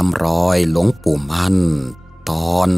ามรอยหลวงปู่มั่น ตอน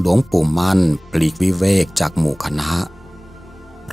หลวงปู่มั่นปลีกวิเวกจากหมู่คณะ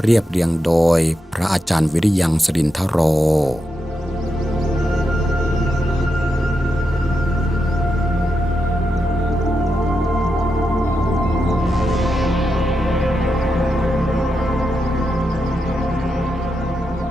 เรียบเรียงโดยพระอาจารย์วิริยังสรินทโร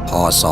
พศ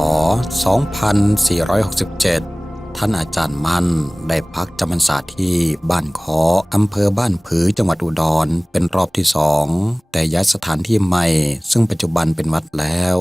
2467 ท่านอาจารย์มั่นได้พักจำพรรษาที่บ้านคออำเภอบ้านผือจังหวัดอุดรเป็นรอบที่สอง แต่ย้ายสถานที่ใหม่ ซึ่งปัจจุบันเป็นวัดแล้ว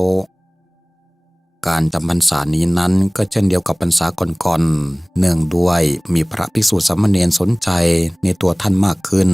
การจำพรรษานี้นั้นก็เช่นเดียวกับพรรษาก่อนๆเนื่องด้วยมีพระภิกษุสามเณรสนใจในตัวท่านมากขึ้น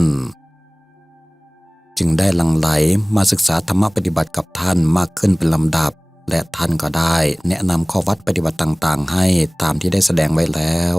จึงได้ลังไหลมาศึกษาธรรมปฏิบัติกับท่านมากขึ้นเป็นลำดับ และท่านก็ได้แนะนำข้อวัดปฏิบัติต่างๆ ให้ตามที่ได้แสดงไว้แล้ว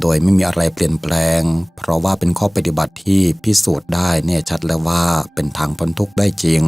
โดยไม่มีอะไรเปลี่ยนแปลง เพราะว่าเป็นข้อปฏิบัติที่พิสูจน์ได้แน่ชัดแล้วว่าเป็นทางพ้นทุกข์ได้จริง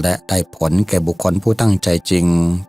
และได้ผลแก่บุคคลผู้ตั้งใจจริง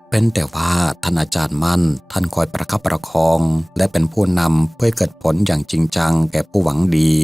เป็นแต่ว่าท่านอาจารย์มั่น ท่านคอยประคับประคอง และเป็นผู้นำเพื่อเกิดผลอย่างจริงจังแก่ผู้หวังดี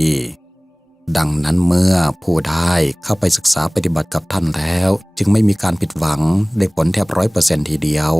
ดังนั้นเมื่อผู้ได้เข้าไปศึกษาปฏิบัติกับท่านแล้ว จึงไม่มีการผิดหวังได้ผลแทบร้อยเปอร์เซ็นทีเดียว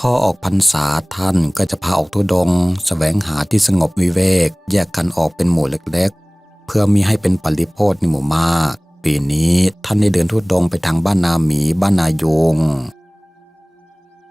พอออกพรรษาท่านก็จะพาออกทุดงค์แสวงหาที่สงบวิเวก แยกกันออกเป็นหมู่เล็กๆ เพื่อมีให้เป็นปริโพธในหมู่มาก ปีนี้ท่านได้เดินทุดงไปทางบ้านนาหมีบ้านนายง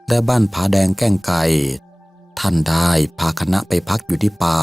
และบ้านผาแดงแก้งไก่ ท่านได้พาคณะไปพักอยู่ที่ป่า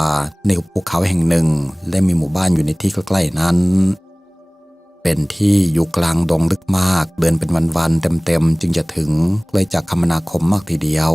ในภูเขาแห่งหนึ่ง และมีหมู่บ้านอยู่ในที่ใกล้ๆนั้น เป็นที่อยู่กลางดงลึกมาก เดินเป็นวันๆเต็มๆจึงจะถึงเลยจากคมนาคมมากทีเดียว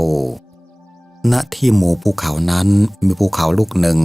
ณที่หมู่ภูเขานั้นมีภูเขาลูกหนึ่ง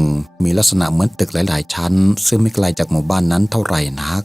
มีลักษณะเหมือนตึกหลาย ๆ ชั้น ซึ่งไม่ไกลจากหมู่บ้านนั้นเท่าไหร่นัก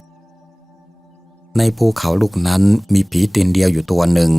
ในภูเขาลูกนั้นมีผีตีนเดียวอยู่ตัวหนึ่ง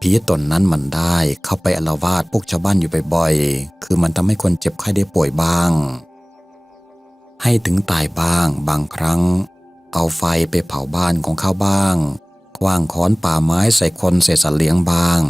ผีตนนั้นมันได้เข้าไปอละวาดพวกชาวบ้านอยู่บ่อยๆ คือมันทำให้คนเจ็บไข้ได้ป่วยบ้าง ให้ถึงตายบ้างบางครั้ง เอาไฟไปเผาบ้านของเขาบ้างคว้างค้อนป่าไม้ใส่คนเศษสัตว์เลี้ยงบ้าง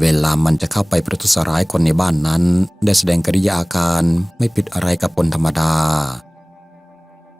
เวลามันจะเข้าไปประทุษร้ายคนในบ้านนั้น ได้แสดงกริยาอาการไม่ผิดอะไรกับคนธรรมดา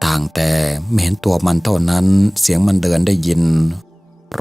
ต่างแต่ไม่เห็นตัวมันเท่านั้นเสียงมันเดินได้ยิน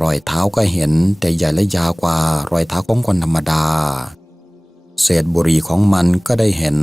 รอยเท้าก็เห็นแต่ใหญ่และยาวกว่ารอยเท้าของคนธรรมดา เศษบุหรี่ของมันก็ได้เห็น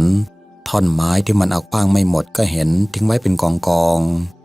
ท่อนไม้ที่มันเอาคว้างไม่หมดก็เห็นทิ้งไว้เป็นกองกอง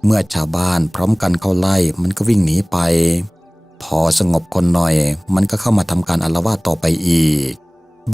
เมื่อชาวบ้านพร้อมกันเข้าไล่มันก็วิ่งหนีไป พอสงบคนหน่อย มันก็เข้ามาทำการอลวาดต่อไปอีก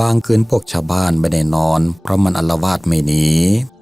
บางคืนพวกชาวบ้านไม่ได้นอน เพราะมันอลวาดไม่หนี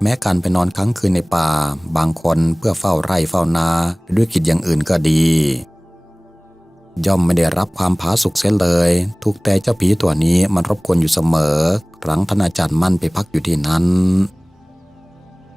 แม้การไปนอนค้างคืนในป่า บางคนเพื่อเฝ้าไร่เฝ้านาด้วยกิจอย่างอื่นก็ดี ย่อมไม่ได้รับความผาสุกเสียเลย ทุกแต่เจ้าผีตัวนี้มันรบกวนอยู่เสมอ ครั้งท่านอาจารย์มั่นไปพักอยู่ที่นั้น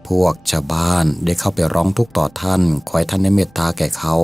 พวกชาวบ้านได้เข้าไปร้องทุกข์ต่อท่าน ขอให้ท่านได้เมตตาแก่เขา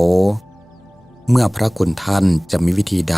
เมื่อพระคุณท่านจะมีวิธีใด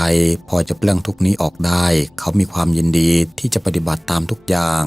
พอจะเปลื้องทุกนี้ออกได้ เขามีความยินดีที่จะปฏิบัติตามทุกอย่าง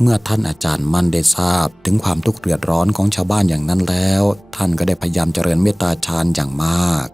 เมื่อท่านอาจารย์มั่นได้ทราบ ถึงความทุกข์เดือดร้อนของชาวบ้านอย่างนั้นแล้ว ท่านก็ได้พยายามเจริญเมตตาฌานอย่างมาก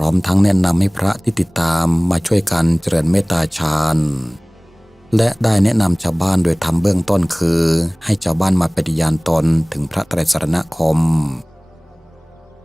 ร้อมทั้งแนะนำให้พระที่ติดตามมาช่วยกันเจริญเมตตาฌานและได้แนะนำชาวบ้านโดยทำเบื้องต้นคือ ให้ชาวบ้านมาปฏิญาณตนถึงพระไตรสรณคม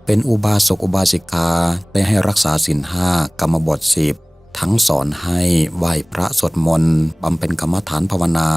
เป็นอุบาสกอุบาสิกาได้ให้รักษาศีลห้ากรรมบทสิบทั้งสอนให้ไหว้พระสวดมนต์บำเพ็ญกรรมฐานภาวนา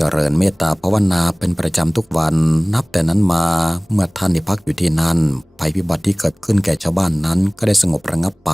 จริญเมตตาภาวนาเป็นประจำทุกวันนับแต่นั้นมาเมื่อท่านได้พักอยู่ที่นั่น ภัยพิบัติที่เกิดขึ้นแก่ชาวบ้านนั้นก็ได้สงบระงับไป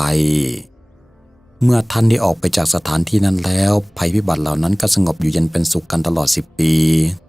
เมื่อท่านได้ออกไปจากสถานที่นั้นแล้ว ภัยพิบัติเหล่านั้นก็สงบอยู่เย็นเป็นสุขกันตลอดสิบปี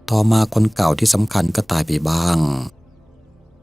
ต่อมาคนเก่าที่สำคัญก็ตายไปบ้าง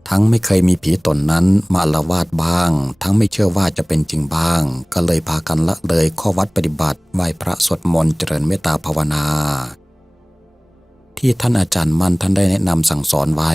ทั้งไม่เคยมีผีตนนั้นมาอาละวาดบ้าง ทั้งไม่เชื่อว่าจะเป็นจริงบ้าง ก็เลยพากันละเลยข้อวัดปฏิบัติไหว้พระสวดมนต์เจริญเมตตาภาวนา ที่ท่านอาจารย์มันท่านได้แนะนำสั่งสอนไว้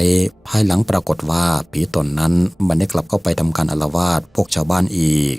ภายหลังปรากฏว่าผีตนนั้นมันได้กลับเข้าไปทำการอละวาดพวกชาวบ้านอีก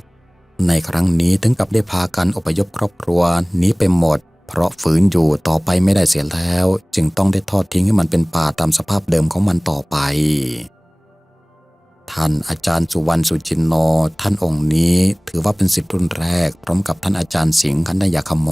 ในครั้งนี้ถึงกับได้พากันอพยพครอบครัวหนีไปหมด เพราะฝืนอยู่ต่อไปไม่ได้เสียแล้ว จึงต้องได้ทอดทิ้งให้มันเป็นป่าตามสภาพเดิมของมันต่อไปท่านอาจารย์สุวรรณสุจินโน ท่านองค์นี้ถือว่าเป็นสิทธิรุ่นแรก พร้อมกับท่านอาจารย์สิงห์คันธยาคโม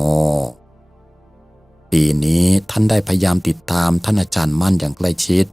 ปีนี้ท่านได้พยายามติดตามท่านอาจารย์มั่นอย่างใกล้ชิด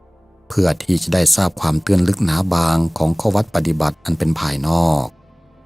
เพื่อที่จะได้ทราบความเตื้นลึกหนาบางของข้อวัดปฏิบัติอันเป็นภายนอก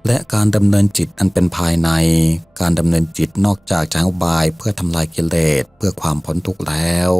และการดำเนินจิตอันเป็นภายใน การดำเนินจิตนอกจากจะอุบายเพื่อทำลายกิเลสเพื่อความพ้นทุกข์แล้ว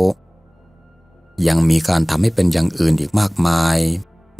ยังมีการทำให้เป็นอย่างอื่นอีกมากมาย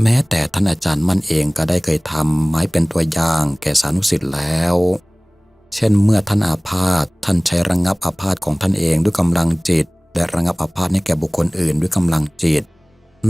แม้แต่ท่านอาจารย์มั่นเองก็ได้เคยทำไม้เป็นตัวอย่างแก่สานุสิทธิ์แล้ว เช่น เมื่อท่านอาพาธท่านใช้ระงงับอาพาธของท่านเองด้วยกำลังจิต และระงงับอาพาธให้แก่บุคคลอื่นด้วยกำลังจิต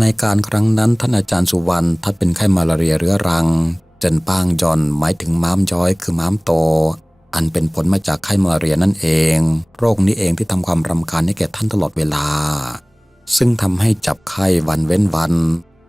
ในการครั้งนั้นท่านอาจารย์สุวรรณท่านเป็นไข้มาลาเรียเรื้อรังจนป้างย่อนหมายถึงม้ามย้อยคือม้ามโต อันเป็นผลมาจากไข้มาลาเรียนั่นเอง โรคนี้เองที่ทำความรำคาญให้แก่ท่านตลอดเวลา ซึ่งทำให้จับไข้วันเว้นวัน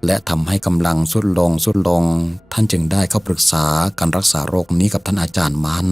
และทำให้กำลังสุดลงสุดลง ท่านจึงได้เข้าปรึกษาการรักษาโรคนี้กับท่านอาจารย์มัน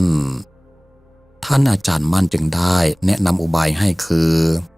ท่านอาจารย์มั่นจึงได้ แนะนำอุบายให้คือ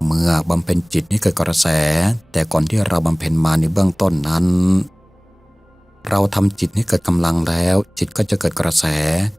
เมื่อบำเพ็ญจิตให้เกิดกระแส แต่ก่อนที่เราบำเพ็ญมาในเบื้องต้นนั้น เราทำจิตให้เกิดกำลังแล้ว จิตก็จะเกิดกระแส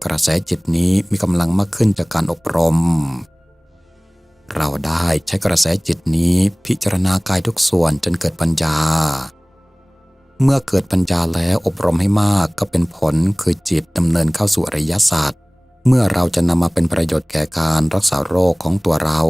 กระแสจิตนี้มีกำลังมากขึ้นจากการอบรม เราได้ใช้กระแสจิตนี้พิจารณากายทุกส่วนจนเกิดปัญญาเมื่อเกิดปัญญาแล้วอบรมให้มากก็เป็นผลคือจิตดำเนินเข้าสู่อริยศาสตร์ เมื่อเราจะนำมาเป็นประโยชน์แก่การรักษาโรคของตัวเรา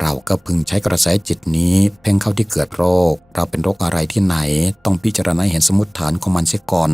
เราก็พึงใช้กระแสจิตนี้ เพ่งเข้าที่เกิดโรค เราเป็นโรคอะไรที่ไหน ต้องพิจารณาเห็นสมมติฐานของมันเสียก่อน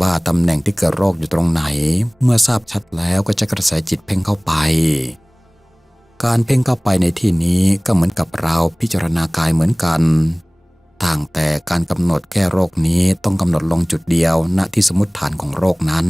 ว่าตำแหน่งที่เกิดโรคอยู่ตรงไหน เมื่อทราบชัดแล้วก็จะกระแสจิตเพ่งเข้าไป การเพ่งเข้าไปในที่นี้ก็เหมือนกับเราพิจารณากายเหมือนกัน ต่างแต่การกำหนดแก้โรคนี้ต้องกำหนดลงจุดเดียวณที่สมมติฐานของโรคนั้น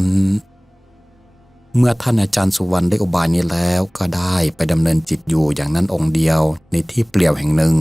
เมื่อท่านอาจารย์สุวรรณได้อุบายนี้แล้วก็ได้ไปดำเนินจิตอยู่อย่างนั้นองค์เดียวในที่เปลี่ยวแห่งหนึ่ง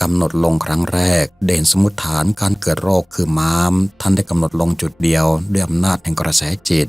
กำหนดลงครั้งแรก เด่นสมมติฐานการเกิดโรคคือม้าม ท่านได้กำหนดลงจุดเดียวด้วยอำนาจแห่งกระแสจิต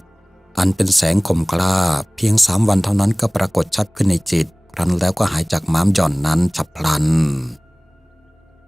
อันเป็นแสงคมกล้า เพียงสามวันเท่านั้นก็ปรากฏชัดขึ้นในจิต ครั้นแล้วก็หายจากม้ามหย่อนนั้นฉับพลัน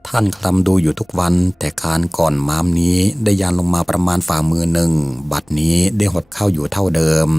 ท่านคลำดูอยู่ทุกวัน แต่การก่อนมามนี้ได้ยานลงมาประมาณฝ่ามือหนึ่ง บัดนี้ได้หดเข้าอยู่เท่าเดิม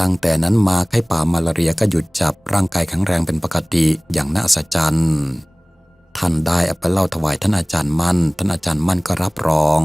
ตั้งแต่นั้นมาไข้ป่ามาลาเรียก็หยุดจับร่างกายแข็งแรงเป็นปกติอย่างน่าอัศจรรย์ท่านได้เอาไปเล่าถวายท่านอาจารย์มั่น ท่านอาจารย์มั่นก็รับรอง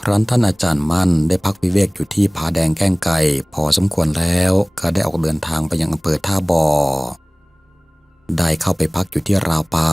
ครั้นท่านอาจารย์มั่นได้พักวิเวกอยู่ที่ผาแดงแก้งไก่พอสมควรแล้วก็ได้ออกเดินทางไปยังอำเภอท่าบ่อได้เข้าไปพักอยู่ที่ราวป่า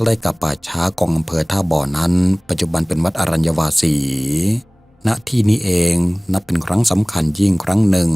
ใกล้กับป่าช้ากองอำเภอท่าบ่อนั้น ปัจจุบันเป็นวัดอรัญญวาสี ณที่นี้เองนับเป็นครั้งสำคัญยิ่งครั้งหนึ่ง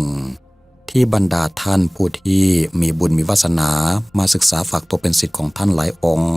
ที่บรรดาท่านผู้ที่มีบุญมีวาสนามาศึกษาฝากตัวเป็นศิษย์ของท่านหลายองค์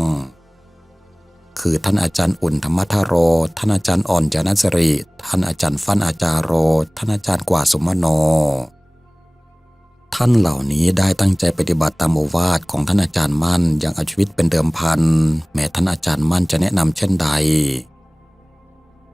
คือท่านอาจารย์อุ่นธรรมทโร ท่านอาจารย์อ่อนจานัสริ ท่านอาจารย์ฟั่นอาจารโร ท่านอาจารย์กว่าสมโน ท่านเหล่านี้ได้ตั้งใจปฏิบัติตามโอวาทของท่านอาจารย์มั่นอย่างเอาชีวิตเป็นเดิมพัน แม้ท่านอาจารย์มั่นจะแนะนำเช่นใด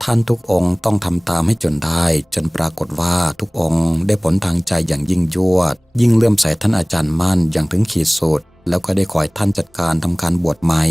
ท่านทุกองค์ต้องทำตามให้จนได้ จนปรากฏว่าทุกองค์ได้ผลทางใจอย่างยิ่งยวด ยิ่งเลื่อมใสท่านอาจารย์มั่นอย่างถึงขีดสุด แล้วก็ได้คอยท่านจัดการทำการบวชใหม่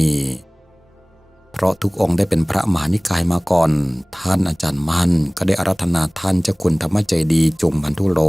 เพราะทุกองค์ได้เป็นพระมหานิกายมาก่อน ท่านอาจารย์มั่นก็ได้อารัธนาท่านเจ้าคุณธรรมใจดีจุมพันธุโล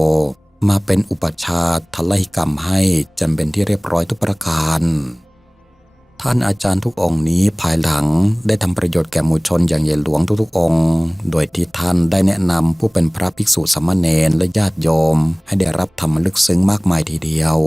มาเป็นอุปชาทลหิกรรมให้จำเป็นที่เรียบร้อยทุกประการ ท่านอาจารย์ทุกองค์นี้ภายหลังได้ทำประโยชน์แก่หมู่ชนอย่างใหญ่หลวงทุกๆ องค์ โดยที่ท่านได้แนะนำผู้เป็นพระภิกษุสามเณรและญาติโยม ให้ได้รับธรรมลึกซึ้งมากมายทีเดียว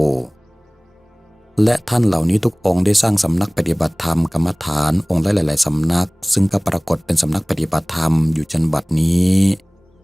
และท่านเหล่านี้ทุกองค์ได้สร้างสำนักปฏิบัติธรรมกรรมฐานองค์ละหลาย ๆ สำนัก ซึ่งก็ปรากฏเป็นสำนักปฏิบัติธรรมอยู่จนบัดนี้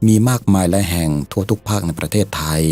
มีมากมายและแห่งทั่วทุกภาคในประเทศไทย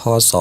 พศ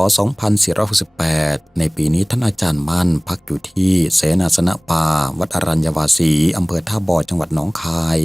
2468 ในปีนี้ท่านอาจารย์มั่นพักอยู่ที่เสนาสนะป่าวัดอรัญญวาสีอำเภอท่าบ่อจังหวัดหนองคาย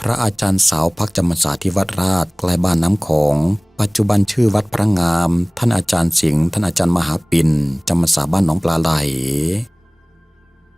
พระอาจารย์สาวพักจำพรรษาที่วัดราชใกล้บ้านน้ำของ ปัจจุบันชื่อวัดพระงาม ท่านอาจารย์สิงห์ท่านอาจารย์มหาปินจำพรรษาบ้านหนองปลาไหล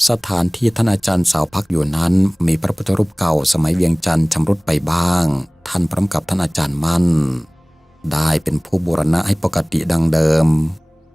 สถานที่ท่านอาจารย์สาวพักอยู่นั้น มีพระพุทธรูปเก่าสมัยเวียงจันทร์ชำรุดไปบ้าง ท่านพร้อมกับท่านอาจารย์มั่น ได้เป็นผู้บูรณะให้ปกติดังเดิม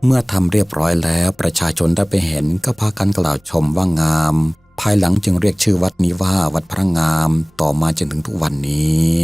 เมื่อทำเรียบร้อยแล้วประชาชนได้ไปเห็นก็พากันกล่าวชมว่างาม ภายหลังจึงเรียกชื่อวัดนี้ว่าวัดพระงามต่อมาจนถึงทุกวันนี้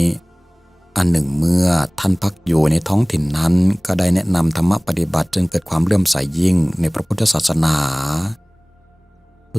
อันหนึ่งเมื่อท่านพักอยู่ในท้องถิ่นนั้น ก็ได้แนะนำธรรมปฏิบัติจนเกิดความเลื่อมใสยยิ่งในพระพุทธศาสนา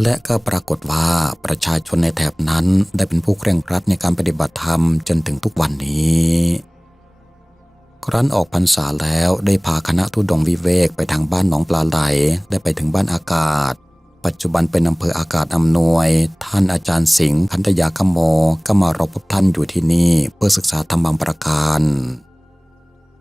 และก็ปรากฏว่าประชาชนในแถบนั้นได้เป็นผู้เคร่งครัดในการปฏิบัติธรรมจนถึงทุกวันนี้ ครั้นออกพรรษาแล้วได้พาคณะทุดงวิเวกไปทางบ้านหนองปลาไหล ได้ไปถึงบ้านอากาศ ปัจจุบันเป็นอำเภออากาศอำนวย ท่านอาจารย์สิงห์พันธยากโม ก็มารอพบท่านอยู่ที่นี่เพื่อศึกษาธรรมบางประการ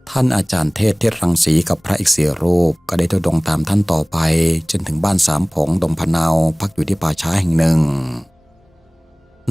ท่านอาจารย์เทศเทศรังสีกับพระอีกเสียรูป ก็ได้ทุดงตามท่านต่อไป จนถึงบ้านสามผงดงพะเนาพักอยู่ที่ป่าช้าแห่งหนึ่ง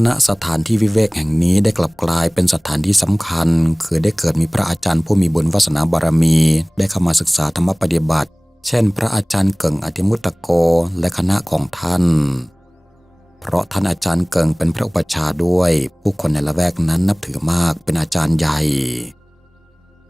ณสถานที่วิเวกแห่งนี้ได้กลับกลายเป็นสถานที่สำคัญ คือได้เกิดมีพระอาจารย์ผู้มีบุญวาสนาบารมี ได้เข้ามาศึกษาธรรมปฏิบัติ เช่น พระอาจารย์เก่งอธิมุตตโกและคณะของท่านเพราะท่านอาจารย์เก่งเป็นพระอุปัชฌาย์ด้วย ผู้คนในละแวกนั้นนับถือมากเป็นอาจารย์ใหญ่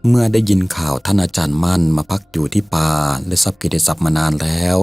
เมื่อได้ยินข่าวท่านอาจารย์มั่นมาพักอยู่ที่ป่าและทรัพย์กิติศัพท์มานานแล้ว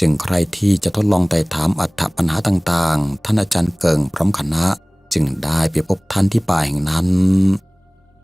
จึงใครที่จะทดลองไต่ถามอัถปัญหาต่างๆ ท่านอาจารย์เกิงพร้อมคณะ จึงได้ไปพบท่านที่ป่าแห่งนั้น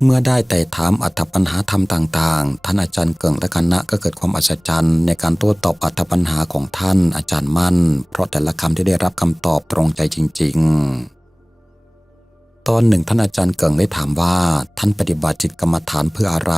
เมื่อได้ไต่ถามอัถปัญหาธรรมต่างๆ ท่านอาจารย์เกิงและคณะก็เกิดความอัศจรรย์ในการโต้ตอบอัถปัญหาของท่านอาจารย์มั่น เพราะแต่ละคำที่ได้รับคำตอบตรงใจจริง ๆ ตอนหนึ่งท่านอาจารย์เกิงได้ถามว่าท่านปฏิบัติจิตกรรมฐานเพื่ออะไร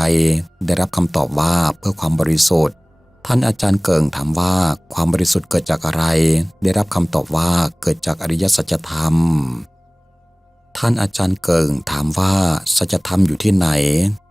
ได้รับคำตอบว่าเพื่อความบริสุทธิ์ ท่านอาจารย์เกิงถามว่าความบริสุทธิ์เกิดจากอะไร ได้รับคำตอบว่าเกิดจากอริยสัจธรรม ท่านอาจารย์เกิงถามว่าสัจธรรมอยู่ที่ไหน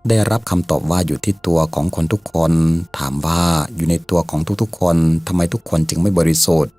ได้รับคำตอบว่าอยู่ที่ตัวของคนทุกคน ถามว่าอยู่ในตัวของทุกๆคนทำไมทุกคนจึงไม่บริสุทธิ์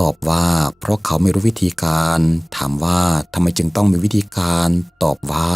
ตอบว่าเพราะเขาไม่รู้วิธีการ ถามว่าทำไมจึงต้องมีวิธีการ ตอบว่า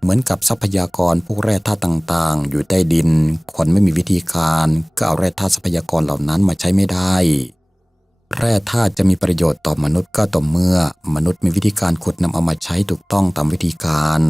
เหมือนกับทรัพยากรพวกแร่ธาตุต่างๆ อยู่ใต้ดิน คนไม่มีวิธีการ ก็เอาแร่ธาตุทรัพยากรเหล่านั้นมาใช้ไม่ได้ แร่ธาตุจะมีประโยชน์ต่อมนุษย์ก็ต่อเมื่อ มนุษย์มีวิธีการขุดนำเอามาใช้ถูกต้องตามวิธีการ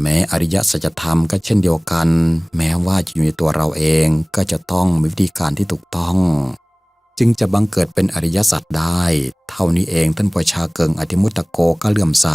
แม้อริยสัจธรรมก็เช่นเดียวกัน แม้ว่าจะอยู่ในตัวเราเองก็จะต้องมีวิธีการที่ถูกต้อง จึงจะบังเกิดเป็นอริยสัจได้ เท่านี้เองท่านปชาเกิงอธิมุตตโกก็เลื่อมใส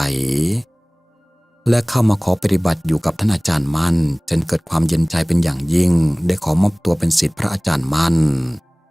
และเข้ามาขอปฏิบัติอยู่กับท่านอาจารย์มั่นจนเกิดความเย็นใจเป็นอย่างยิ่ง ได้ขอมอบตัวเป็นศิษย์พระอาจารย์มั่น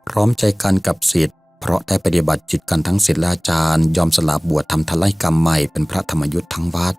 พร้อมใจกันกับศิษย์เพราะได้ปฏิบัติจิตกันทั้งศิษย์และอาจารย์ ยอมสละบวชทำทลายกรรมใหม่เป็นพระธรรมยุทธ์ทั้งวัด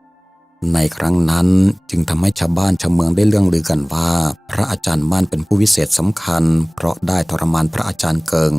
ในครั้งนั้นจึงทำให้ชาวบ้านชาวเมืองได้เรื่องลือกันว่า พระอาจารย์มั่นเป็นผู้วิเศษสำคัญ เพราะได้ทรมานพระอาจารย์เกิง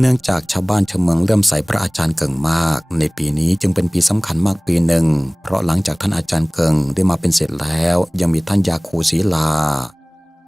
เนื่องจากชาวบ้านชาวเมืองเริ่อมใส่พระอาจารย์เกิงมาก ในปีนี้จึงเป็นปีสำคัญมากปีหนึ่ง เพราะหลังจากท่านอาจารย์เกิงได้มาเป็นเสร็จแล้ว ยังมีท่านยาคูศรีลา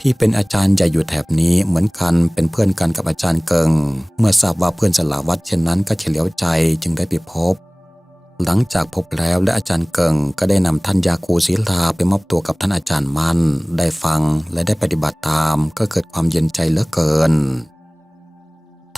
ที่เป็นอาจารย์ใหญ่อยู่แถบนี้เหมือนกันเป็นเพื่อนกันกับอาจารย์เกิง เมื่อทราบว่าเพื่อนสลาวัดเช่นนั้นก็เฉลียวใจจึงได้ไปพบ หลังจากพบแล้วและอาจารย์เกิงก็ได้นำท่านยาคูศิลาไปมอบตัวกับท่านอาจารย์มัน ได้ฟังและได้ปฏิบัติตามก็เกิดความเย็นใจเหลือเกิน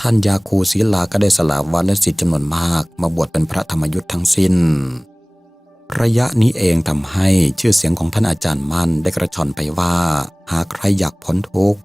ท่านยาคูศิลาก็ได้สละวัดและสิทธิจำนวนมาก มาบวชเป็นพระธรรมยุทธ์ทั้งสิ้น ระยะนี้เองทำให้ชื่อเสียงของท่านอาจารย์มั่นได้กระชอนไปว่า หากใครอยากพ้นทุกข์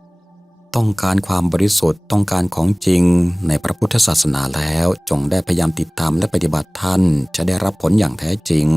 ต้องการความบริสุทธิ์ต้องการของจริงในพระพุทธศาสนาแล้ว จงได้พยายามติดตามและปฏิบัติท่านจะได้รับผลอย่างแท้จริง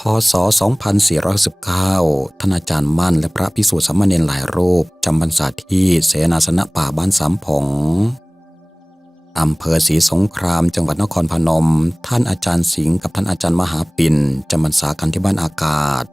พศ 2419 ท่านอาจารย์มั่นและพระพิสุทธิสามเณรหลายรูปจำพรรษาที่เสนาสนะป่าบ้านสามผงอำเภอศรีสงคราม จังหวัดนครพนม ท่านอาจารย์สิงห์กับท่านอาจารย์มหาปิ่นจำพรรษากันที่บ้านอากาศ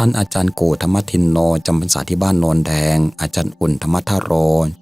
ท่านอาจารย์โกธรรมทินโนจำพรรษาที่บ้านโนนแดง อาจารย์อุ่นธรรมทโร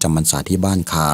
จำพรรษาที่บ้านคา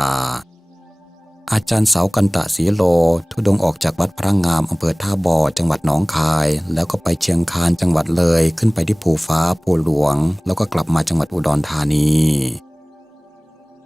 อาจารย์เสากันตะสีโล ทุดงออกจากวัดพระงามอำเภอท่าบ่อจังหวัดหนองคาย แล้วก็ไปเชียงคานจังหวัดเลย ขึ้นไปที่ภูฟ้าภูหลวง แล้วก็กลับมาจังหวัดอุดรธานี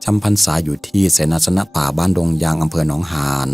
จำพรรษาอยู่ที่เสนาสนะป่าบ้านดงยางอำเภอหนองหาน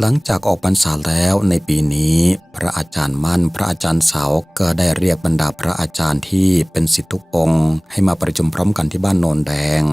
หลังจากออกพรรษาแล้วในปีนี้ พระอาจารย์มั่นพระอาจารย์เสาก็ได้เรียกบรรดาพระอาจารย์ที่เป็นศิษย์ทุกองค์ให้มาประชุมพร้อมกันที่บ้านโนนแดง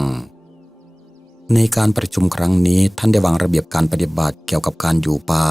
ในการประชุมครั้งนี้ท่านได้วางระเบียบการปฏิบัติเกี่ยวกับการอยู่ป่า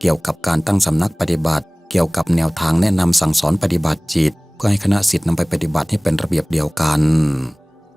เกี่ยวกับการตั้งสำนักปฏิบัติ เกี่ยวกับแนวทางแนะนำสั่งสอนปฏิบัติจิต เพื่อให้คณะศิษย์นำไปปฏิบัติให้เป็นระเบียบเดียวกัน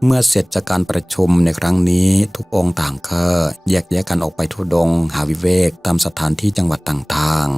เมื่อเสร็จจากการประชุมในครั้งนี้ทุกองค์ต่างก็แยกแยกกันออกไปทุดง หาวิเวกตามสถานที่จังหวัดต่าง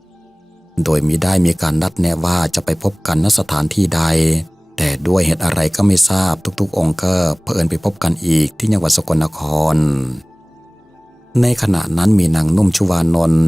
ๆ โดยมิได้มีการนัดแนะว่าจะไปพบกันณสถานที่ใด แต่ด้วยเหตุอะไรก็ไม่ทราบทุกๆ องค์ก็เผอิญไปพบกันอีกที่จังหวัดสกลนคร ในขณะนั้นมีนางนุ่มชุวานนท์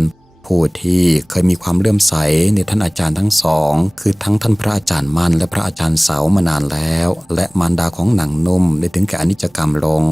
ผู้ที่เคยมีความเลื่อมใสในท่านอาจารย์ทั้งสอง คือทั้งท่านพระอาจารย์มั่นและพระอาจารย์เสามานานแล้ว และมารดาของหนางนุ่มได้ถึงแก่อนิจกรรมลง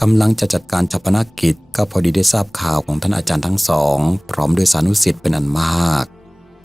กำลังจะจัดการชาปนกิจก็พอดีได้ทราบข่าวของท่านอาจารย์ทั้งสอง พร้อมด้วยสานุสิทธิ์เป็นอันมาก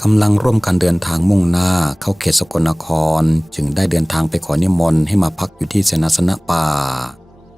กำลังร่วมกันเดินทางมุ่งหน้าเข้าเขตสกลนคร จึงได้เดินทางไปขอนิมนต์ให้มาพักอยู่ที่เสนาสนะป่า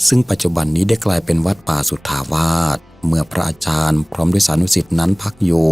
ซึ่งปัจจุบันนี้ได้กลายเป็นวัดป่าสุทธาวาสเมื่อพระอาจารย์พร้อมด้วยสานุสิทธิ์นั้นพักอยู่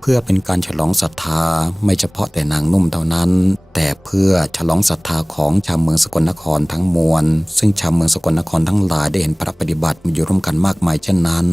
เพื่อเป็นการฉลองศรัทธาไม่เฉพาะแต่นางนุ่มเท่านั้น แต่เพื่อฉลองศรัทธาของชาวเมืองสกลนครทั้งมวล ซึ่งชาวเมืองสกลนครทั้งหลายได้เห็นพระปฏิบัติมีอยู่ร่วมกันมากมายเช่นนั้น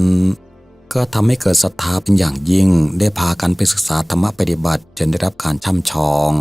ก็ทำให้เกิดศรัทธาเป็นอย่างยิ่ง ได้พากันไปศึกษาธรรมปฏิบัติจนได้รับการช่ำชอง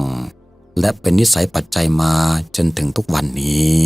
และเป็นนิสัยปัจจัยมาจนถึงทุกวันนี้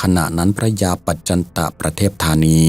ขณะนั้นพระยาปัจจันตะประเทศธานี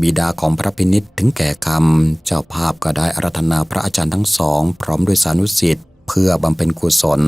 บิดาของพระพินิษถึงแก่กรรม เจ้าภาพก็ได้อารัธนาพระอาจารย์ทั้งสอง พร้อมด้วยสานุสิทธิ์เพื่อบำเพ็ญกุศล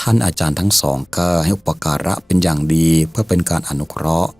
ท่านอาจารย์ทั้งสองก็ให้อุปการะเป็นอย่างดีเพื่อเป็นการอนุเคราะห์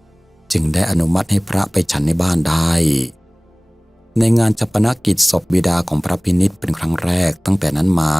จึงได้อนุมัติให้พระไปฉันในบ้านได้ ในงานจัปนกิจศพบิดาของพระพินิษเป็นครั้งแรกตั้งแต่นั้นมา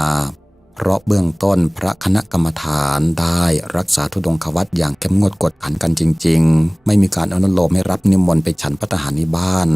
เพราะเบื้องต้นพระคณะกรรมฐานได้รักษาทุดงควัตอย่างเข้มงวดกดขันกันจริง ๆ ไม่มีการอนุโลมให้รับนิมนต์ไปฉันพัตหารในบ้าน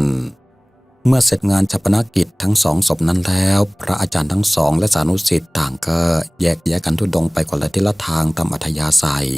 เมื่อเสร็จงานชปนกิจทั้งสองศพนั้นแล้ว พระอาจารย์ทั้งสองและสานุสิทธิ์ต่างก็แยกแยกกันทุดงไปคนละทิศละทางตามอัธยาศัย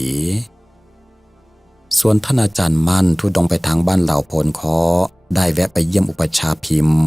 ส่วนท่านอาจารย์มั่นทุดงไปทางบ้านเหล่าโพนคอได้แวะไปเยี่ยมอุปชาพิมพ์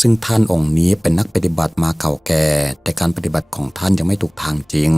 ซึ่งท่านองค์นี้เป็นนักปฏิบัติมาเก่าแก่ แต่การปฏิบัติของท่านยังไม่ถูกทางจริง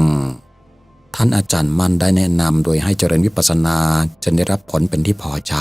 ท่านอาจารย์มั่นได้แนะนำโดยให้เจริญวิปัสสนาจนได้รับผลเป็นที่พอใจ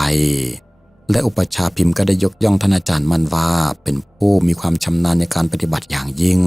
และอุปชาพิมพ์ก็ได้ยกย่องท่านอาจารย์มั่นว่าเป็นผู้มีความชำนาญในการปฏิบัติอย่างยิ่ง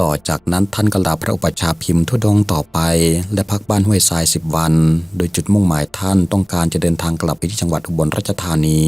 ต่อจากนั้นท่านก็ลาพระอุปชาพิมพ์ทุดงต่อไป และพักบ้านห้วยทรายสิบวัน โดยจุดมุ่งหมายท่านต้องการจะเดินทางกลับไปที่จังหวัดอุบลราชธานี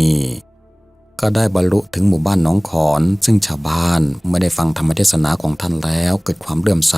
ก็ได้บรรลุถึงหมู่บ้านหนองขอน ซึ่งชาวบ้านเมื่อได้ฟังธรรมเทศนาของท่านแล้วเกิดความเลื่อมใส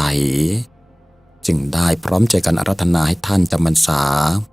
จึงได้พร้อมใจกันอารัธนาให้ท่านจำพรรษา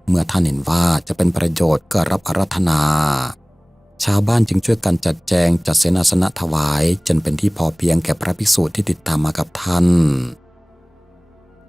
เมื่อท่านเห็นว่าจะเป็นประโยชน์ก็รับอารัธนา ชาวบ้านจึงช่วยกันจัดแจงจัดเสนาสนะถวายจนเป็นที่พอเพียงแก่พระภิกษุที่ติดตามมากับท่าน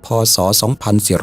พศ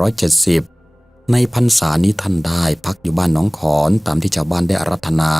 2470 ในพรรษานี้ท่านได้พักอยู่บ้านหนองขอนตามที่ชาวบ้านได้อารัธนา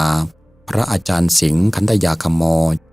พระอาจารย์สิงห์คันธยาคโม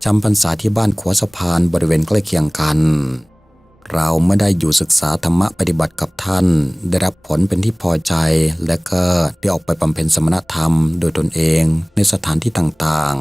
จำพรรษาที่บ้านขัวสะพานบริเวณใกล้เคียงกัน เราไม่ได้อยู่ศึกษาธรรมะปฏิบัติกับท่าน ได้รับผลเป็นที่พอใจ และก็ได้ออกไปบำเพ็ญสมณธรรมโดยตนเองในสถานที่ต่าง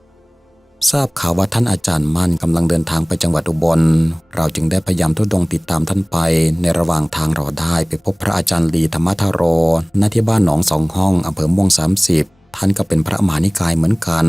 ๆ ทราบข่าวว่าท่านอาจารย์มั่นกำลังเดินทางไปจังหวัดอุบล เราจึงได้พยายามทุดงติดตามท่านไป ในระหว่างทางเราได้ไปพบพระอาจารย์ลีธรรมทโรณที่บ้านหนองสองห้องอำเภอม่วงสามสิบ ท่านก็เป็นพระมหานิกายเหมือนกัน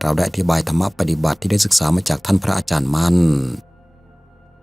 เราได้อธิบายธรรมะปฏิบัติที่ได้ศึกษามาจากท่านพระอาจารย์มั่น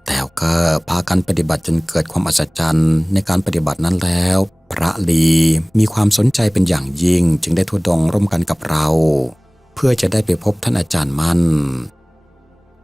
แต่ก็พากันปฏิบัติจนเกิดความอัศจรรย์ในการปฏิบัตินั้นแล้ว พระลีมีความสนใจเป็นอย่างยิ่งจึงได้ทุดงร่วมกันกับเรา เพื่อจะได้ไปพบท่านอาจารย์มั่น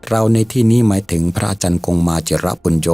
เราในที่นี้หมายถึงพระอาจารย์กงมาเจระปุญโย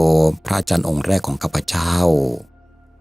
พระอาจารย์องค์แรกของข้าพเจ้า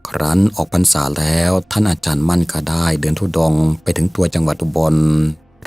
ครั้นออกพรรษาแล้วท่านอาจารย์มั่นก็ได้เดินทุดงไปถึงตัวจังหวัดอุบล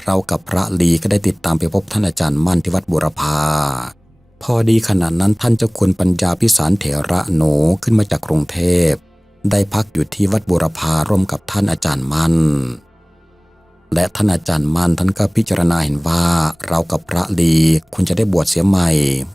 เรากับพระลีก็ได้ติดตามไปพบท่านอาจารย์มั่นที่วัดบุรพาพอดีขณะนั้นท่านเจ้าคุณปัญญาพิสารเถระโหนขึ้นมาจากกรุงเทพ ได้พักอยู่ที่วัดบุรพาร่วมกับท่านอาจารย์มั่น และท่านอาจารย์มั่นท่านก็พิจารณาเห็นว่าเรากับพระลีควรจะได้บวชเสียใหม่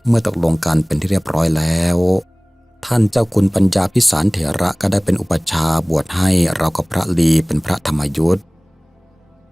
เมื่อตกลงกันเป็นที่เรียบร้อยแล้ว ท่านเจ้าคุณปัญญาพิสารเถระก็ได้เป็นอุปชาบวชให้เรากับพระลีเป็นพระธรรมยุทธ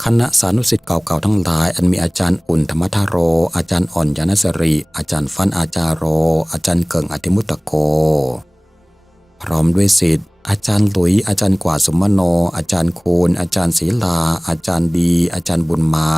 คณะสานุสิทธิ์เก่าๆทั้งหลาย อันมีอาจารย์อุ่นธรรมทาโร อาจารย์อ่อนยานสรี อาจารย์ฟันอาจารโร อาจารย์เกิงอธิมุตโก พร้อมด้วยสิทธิ์ อาจารย์หลุย อาจารย์กว่าสมโน อาจารย์คูณอาจารย์ศีลา อาจารย์ดี อาจารย์บุญมา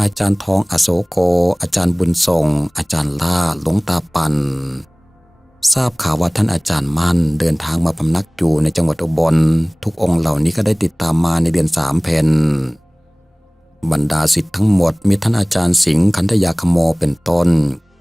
อาจารย์ทองอโศโก อาจารย์บุญส่งอาจารย์ล่าหลวงตาปัน ทราบข่าวว่าท่านอาจารย์มั่น เดินทางมาพำนักอยู่ในจังหวัดอุบล ทุกองค์เหล่านี้ก็ได้ติดตามมาในเดือนสามเพนบรรดาสิทธิ์ทั้งหมด มีท่านอาจารย์สิงห์ขันธยาคโมเป็นต้น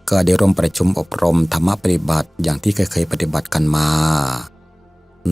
ก็ได้ร่วมประชุมอบรมธรรมปฏิบัติอย่างที่เคยๆปฏิบัติกันมา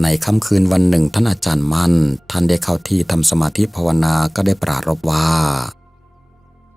ในค่ำคืนวันหนึ่งท่านอาจารย์มั่น ท่านได้เข้าที่ทำสมาธิภาวนาก็ได้ปรารภว่า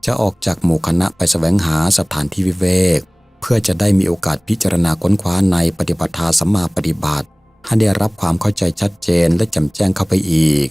จะออกจากหมู่คณะไปแสวงหาสถานที่วิเวก เพื่อจะได้มีโอกาสพิจารณาค้นคว้าในปฏิปทาสัมมาปฏิบัติ ให้ได้รับความเข้าใจชัดเจนและจำแจ้งเข้าไปอีก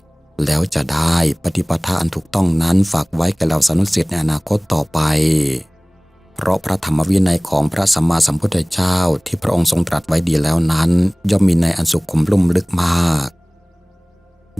แล้วจะได้ปฏิปทาอันถูกต้องนั้นฝากไว้แก่เราสนุสิทธิ์ในอนาคตต่อไป เพราะพระธรรมวินัยของพระสัมมาสัมพุทธเจ้าที่พระองค์ทรงตรัสไว้ดีแล้วนั้น ย่อมมีในอันสุขุมลุ่มลึกมาก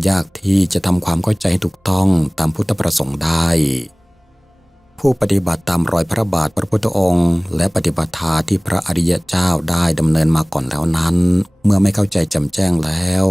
ยากที่จะทำความเข้าใจให้ถูกต้องตามพุทธประสงค์ได้ ผู้ปฏิบัติตามรอยพระบาทพระพุทธองค์ และปฏิบัติธาที่พระอริยเจ้าได้ดำเนินมาก่อนแล้วนั้น เมื่อไม่เข้าใจจำแจ้งแล้ว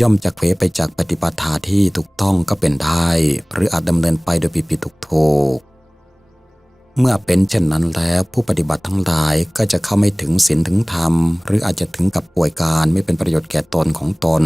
ย่อมจะเขวไปจากปฏิปทาที่ถูกต้องก็เป็นได้ หรืออาจดำเนินไปโดยผิดผิดถูกถูกๆเมื่อเป็นเช่นนั้นแล้วผู้ปฏิบัติทั้งหลายก็จะเข้าไม่ถึงศีลถึงธรรม หรืออาจจะถึงกับป่วยการไม่เป็นประโยชน์แก่ตนของตน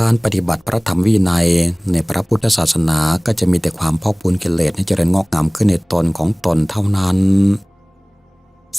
การปฏิบัติพระธรรมวินัย ในพระพุทธศาสนาก็จะมีแต่ความพอกพูนกิเลสให้เจริญงอกงามขึ้นในตนของตนเท่านั้น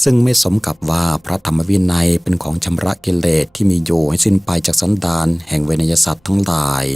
ซึ่งไม่สมกับว่าพระธรรมวินัยเป็นของชำระกิเลสที่มีอยู่ให้สิ้นไปจากสันดานแห่งเวนยสัตว์ทั้งหลาย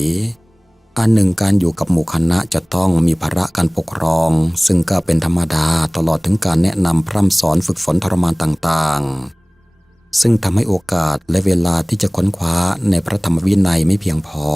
อันหนึ่งการอยู่กับหมู่คณะจะต้องมีภาระการปกครอง ซึ่งก็เป็นธรรมดาตลอดถึงการแนะนำพร่ำสอนฝึกฝนทรมานต่างๆ ซึ่งทำให้โอกาสและเวลาที่จะค้นคว้าในพระธรรมวินัยไม่เพียงพอ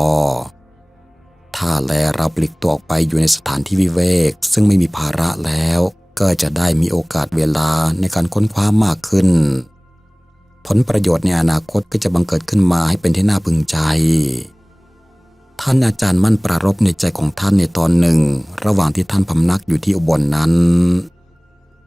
ถ้าแลเราปลีกตัวออกไปอยู่ในสถานที่วิเวก ซึ่งไม่มีภาระแล้ว ก็จะได้มีโอกาสเวลาในการค้นคว้ามากขึ้น ผลประโยชน์ในอนาคตก็จะบังเกิดขึ้นมาให้เป็นที่น่าพึงใจ ท่านอาจารย์มั่นปรารภในใจของท่านในตอนหนึ่ง ระหว่างที่ท่านพำนักอยู่ที่อุบลนนั้น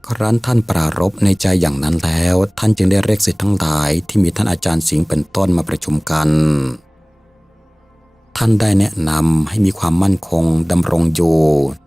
ครั้นท่านปรารภในใจอย่างนั้นแล้ว ท่านจึงได้เรียกสิทธิ์ทั้งหลายที่มีท่านอาจารย์สิงห์เป็นต้นมาประชุมกัน ท่านได้แนะนำให้มีความมั่นคงดำรงอยู่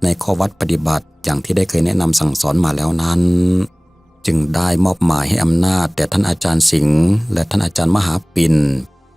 ในข้อวัดปฏิบัติอย่างที่ได้เคยแนะนำสั่งสอนมาแล้วนั้น จึงได้มอบหมายให้อำนาจแต่ท่านอาจารย์สิงห์และท่านอาจารย์มหาปิน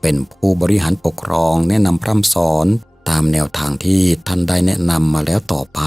เป็นผู้บริหารปกครองแนะนำพร่ำสอนตามแนวทางที่ท่านได้แนะนำมาแล้วต่อไป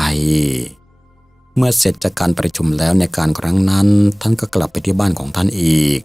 เมื่อเสร็จจากการประชุมแล้วในการครั้งนั้น ท่านก็กลับไปที่บ้านของท่านอีก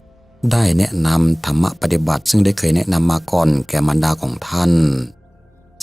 ได้แนะนำธรรมปฏิบัติ ซึ่งได้เคยแนะนำมาก่อนแก่มารดาของท่าน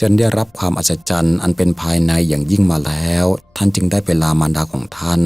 จนได้รับความอัศจรรย์อันเป็นภายในอย่างยิ่งมาแล้ว ท่านจึงได้ไปลามารดาของท่าน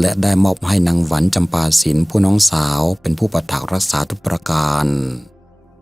และได้มอบให้นางหวันจำปาศิลผู้น้องสาวเป็นผู้ประถักรักษาทุกประการ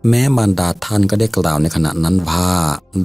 แม้มารดาท่านก็ได้กล่าวในขณะนั้นว่า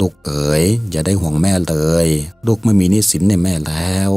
ลูกเอ๋ยอย่าได้ห่วงแม่เลย ลูกไม่มีนี้สินในแม่แล้ว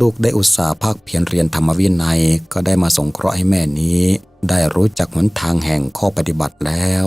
ลูกได้อุตส่าห์ภาคเพียรเรียนธรรมวินัยก็ได้มาสงเคราะห์ให้แม่นี้ ได้รู้จักหนทางแห่งข้อปฏิบัติแล้ว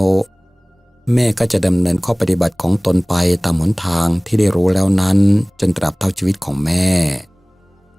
แม่ก็จะดำเนินข้อปฏิบัติของตนไปตามหนทางที่ได้รู้แล้วนั้น จนตราบเท่าชีวิตของแม่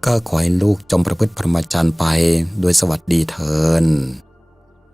ก็ขอให้ลูกจงประพฤติพรหมจรรย์ไปโดยสวัสดีเทิน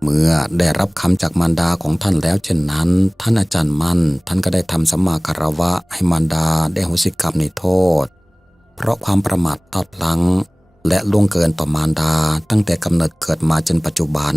เมื่อได้รับคำจากมารดาของท่านแล้วเช่นนั้น ท่านอาจารย์มั่น ท่านก็ได้ทำสัมมาคารวะให้มารดาได้โหสิกรรมในโทษ เพราะความประมาทตอดพลั้งและล่วงเกินต่อมารดาตั้งแต่กำเนิดเกิดมาจนปัจจุบัน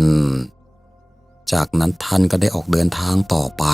จากนั้นท่านก็ได้ออกเดินทางต่อไป